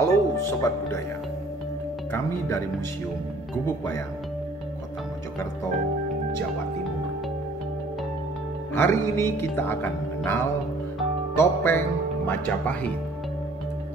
Halo Sobat Budaya, kami dari Museum Gubuk Bayang, Kota Mojokerto, Jawa Timur. Hari ini kita akan mengenal topeng Majapahit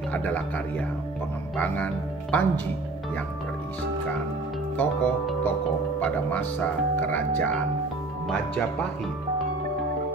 adalah karya pengembangan Panji yang berisikan tokoh-tokoh pada masa kerajaan Majapahit.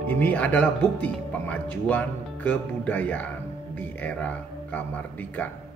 Ini adalah bukti pemajuan kebudayaan di era kamardikan.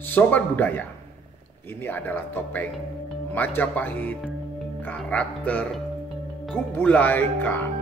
Sobat budaya, ini adalah topeng Majapahit karakter Kubulai Khan.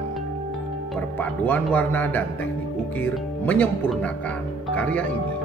Perpaduan warna dan teknik ukir menyempurnakan karya ini.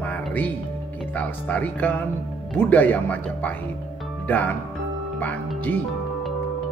Mari kita lestarikan budaya Majapahit dan Panji,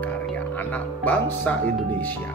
karya anak bangsa Indonesia.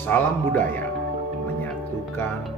Salam budaya menyatukan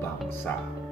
bangsa.